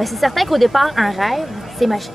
c'est certain qu'au départ, un rêve, c'est magique.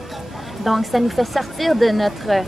Donc, ça nous fait sortir de notre,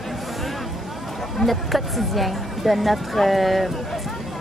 quotidien, de notre euh,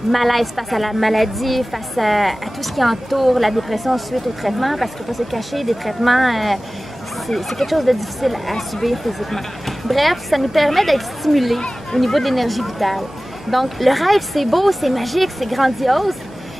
malaise face à la maladie, face à, tout ce qui entoure la dépression suite au traitement, parce qu'il faut pas se cacher, des traitements, euh, c'est quelque chose de difficile à subir physiquement. Bref, ça nous permet d'être stimulés au niveau de l'énergie vitale. Donc, le rêve, c'est beau, c'est magique, c'est grandiose,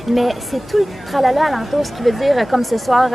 mais c'est tout le tralala alentour, ce qui veut dire, comme ce soir,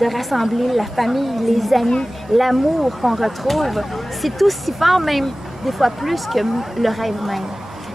de rassembler la famille, les amis, l'amour qu'on retrouve. C'est aussi fort, même des fois plus que le rêve même.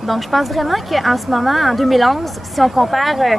Donc, je pense vraiment qu'en ce moment, en 2011, si on compare euh,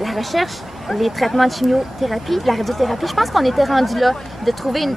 la recherche, les traitements de chimiothérapie, la radiothérapie, je pense qu'on était rendu là de trouver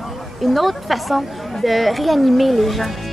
une autre façon de réanimer les gens.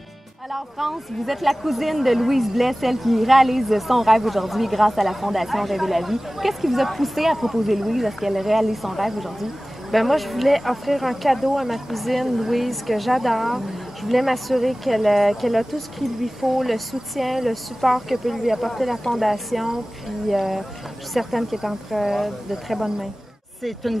Alors France, vous êtes la cousine de Louise Blais, celle qui réalise son rêve aujourd'hui grâce à la Fondation Rêver la vie. Qu'est-ce qui vous a poussé à proposer Louise à ce qu'elle réalise son rêve aujourd'hui? Ben moi, je voulais offrir un cadeau à ma cousine Louise que j'adore. Je voulais m'assurer qu'elle a tout ce qu'il lui faut, le soutien, le support que peut lui apporter la Fondation. Puis euh, je suis certaine qu'elle est entre de très bonnes mains. C'est une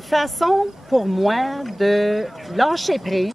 façon pour moi de lâcher prise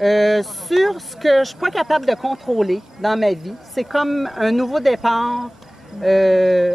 euh, sur ce que je suis pas capable de contrôler dans ma vie. C'est comme un nouveau départ euh,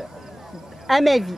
à ma vie.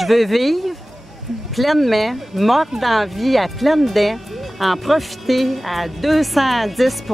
Je veux vivre pleinement, morte dans vie, à pleine dents, en profiter à 210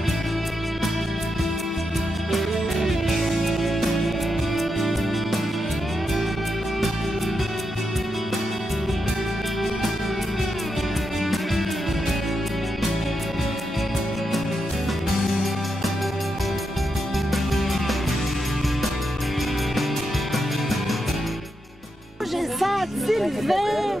Sylvain,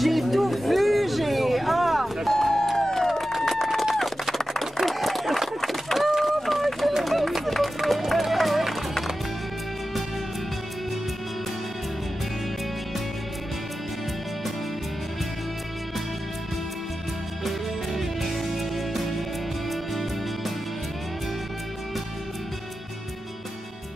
j'ai tout vu, j'ai... Ah.